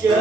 Ya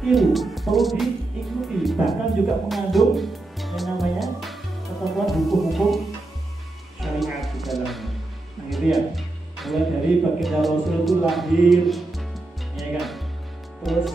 Itu perlu diikuti bahkan juga mengandung yang namanya ketentuan hukum-hukum syariat di dalamnya. Nah gitu ya. Mulai dari baginda Rasul itu lahir course